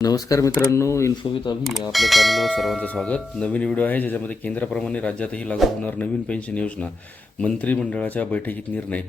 नमस्कार मित्रांनो इन्फोवित अभि या आपल्या चॅनलवर सर्वांचं स्वागत. नवीन व्हिडिओ आहे ज्याच्यामध्ये केंद्राप्रमाणे राज्यातही लागू होणार नवीन पेन्शन योजना मंत्रिमंडळाच्या बैठकीत निर्णय.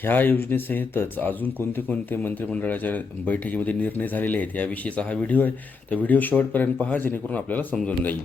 ह्या योजनेसहितच अजून कोणते कोणते मंत्रिमंडळाच्या बैठकीमध्ये निर्णय झालेले आहेत याविषयीचा हा व्हिडिओ आहे. तर व्हिडिओ शेवटपर्यंत पहा जेणेकरून आपल्याला समजून जाईल.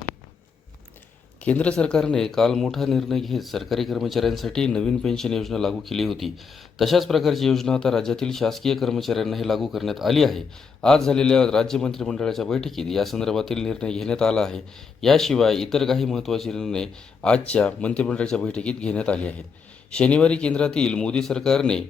केंद्र सरकारने काल मोठा निर्णय घेत सरकारी कर्मचाऱ्यांसाठी नवीन पेन्शन योजना लागू केली होती. तशाच प्रकारची योजना आता राज्यातील शासकीय कर्मचाऱ्यांनाही लागू करण्यात आली आहे. आज झालेल्या राज्य मंत्रिमंडळाच्या बैठकीत या संदर्भातील निर्णय घेण्यात आला आहे. याशिवाय इतर काही महत्त्वाचे निर्णय आजच्या मंत्रिमंडळाच्या बैठकीत घेण्यात आले आहेत. शनिवारी केंद्रातील मोदी सरकारने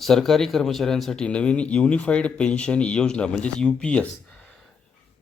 सरकारी कर्मचाऱ्यांसाठी नवीन युनिफाईड पेन्शन योजना म्हणजेच यू पी एस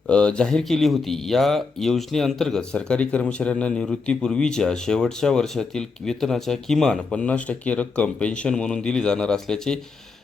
जाहीर केली होती. या योजनेअंतर्गत सरकारी कर्मचाऱ्यांना निवृत्तीपूर्वीच्या शेवटच्या वर्षातील वेतनाच्या किमान पन्नास टक्के रक्कम पेन्शन म्हणून दिली जाणार असल्याचे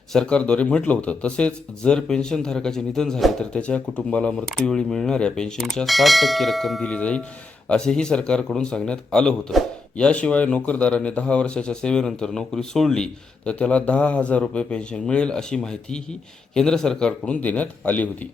सरकारद्वारे म्हटलं होतं. तसेच जर पेन्शनधारकाचे निधन झाले तर त्याच्या कुटुंबाला मृत्यूवेळी मिळणाऱ्या पेन्शनच्या साठ टक्के रक्कम दिली जाईल असेही सरकारकडून सांगण्यात आलं होतं. याशिवाय नोकरदाराने दहा वर्षाच्या सेवेनंतर नोकरी सोडली तर त्याला दहा हजार रुपये पेन्शन मिळेल अशी माहितीही केंद्र सरकारकडून देण्यात आली होती.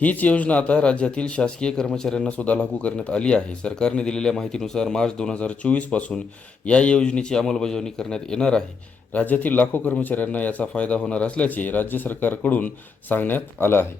हीच योजना आता राज्यातील शासकीय कर्मचाऱ्यांना सुद्धा लागू करण्यात आली आहे. सरकारने दिलेल्या माहितीनुसार मार्च दोन हजार चोवीसपासून या योजनेची अंमलबजावणी करण्यात येणार आहे. राज्यातील लाखो कर्मचाऱ्यांना याचा फायदा होणार असल्याचे राज्य सरकारकडून सांगण्यात आलं आहे.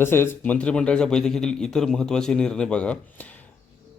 तसेच मंत्रिमंडळाच्या बैठकीतील इतर महत्त्वाचे निर्णय बघा.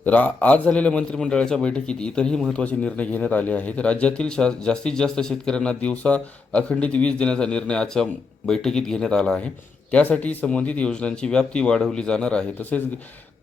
रा आज झालेल्या मंत्रिमंडळाच्या बैठकीत इतरही महत्त्वाचे निर्णय घेण्यात आले आहेत. राज्यातील शा जास्तीत जास्त शेतकऱ्यांना दिवसा अखंडित वीज देण्याचा निर्णय आजच्या बैठकीत घेण्यात आला आहे. यासाठी संबंधित योजनांची व्याप्ती वाढवली जाणार आहे. तसेच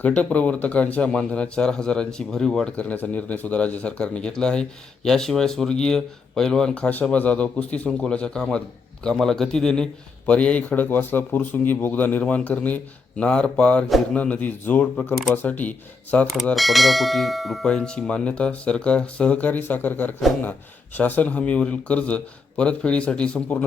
गटप्रवर्तकांच्या मानधनात चार हजारांची भरीव वाढ करण्याचा निर्णय सुद्धा राज्य सरकारने घेतला आहे. याशिवाय स्वर्गीय पैलवान खाशाबा जाधव कुस्ती संकुलाच्या कामात कामाला गती देणे पर्यायी खडकवासला फुरसुंगी बोगदा निर्माण करणे नार पार गिरणा नदी जोड प्रकल्पासाठी सात हजार पंधरा कोटी रुपयांची मान्यता सरकार सहकारी साखर कारखान्यांना शासन हमीवरील कर्ज परतफेडीसाठी संपूर्ण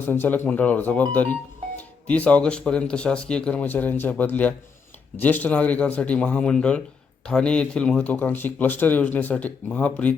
संचालक मंडळावर जबाबदारी तीस ऑगस्टपर्यंत शासकीय कर्मचाऱ्यांच्या बदल्या ज्येष्ठ नागरिकांसाठी महामंडळ ठाणे येथील महत्त्वाकांक्षी क्लस्टर योजनेसाठी महाप्रीत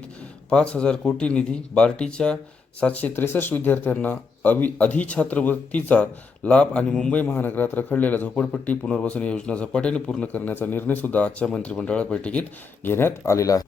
पाच हजार कोटी निधी बार्टीच्या सातशे त्रेसष्ट विद्यार्थ्यांना अवि अधिछात्रवृत्तीचा लाभ आणि मुंबई महानगरात रखडलेल्या झोपडपट्टी पुनर्वसन योजना झपाट्याने पूर्ण करण्याचा निर्णयसुद्धा आजच्या मंत्रिमंडळ बैठकीत घेण्यात आलेला आहे.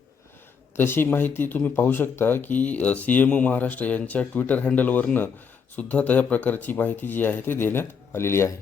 तशी माहिती तुम्ही पाहू शकता की सी एम ओ महाराष्ट्र यांच्या ट्विटर हँडलवरनं सुद्धा त्या प्रकारची माहिती जी आहे ती देण्यात आलेली आहे.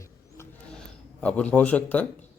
आपण पाहू शकता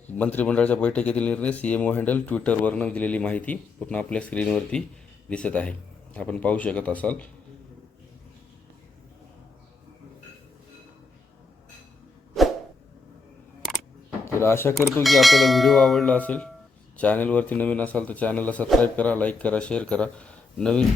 मंत्रिमंडळाच्या बैठकीतील निर्णय सी एम ओ हँडल ट्विटरवरनं दिलेली माहिती पूर्ण आपल्या स्क्रीनवरती दिसत आहे. आपण पाहू शकत असाल. तर आशा करतो की आपल्याला व्हिडिओ आवडला असेल. चॅनलवरती नवीन असाल तर चॅनलला सबस्क्राईब करा लाईक करा शेअर करा. नवीन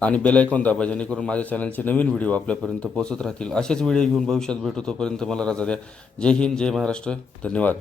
आणि बेलायकॉन दाबा जेणेकरून माझ्या चॅनलचे नवीन व्हिडिओ आपल्यापर्यंत पोहोचत राहतील. असेच व्हिडिओ घेऊन भविष्यात भेटू तोपर्यंत मला राजा द्या. जय हिंद जय महाराष्ट्र. धन्यवाद.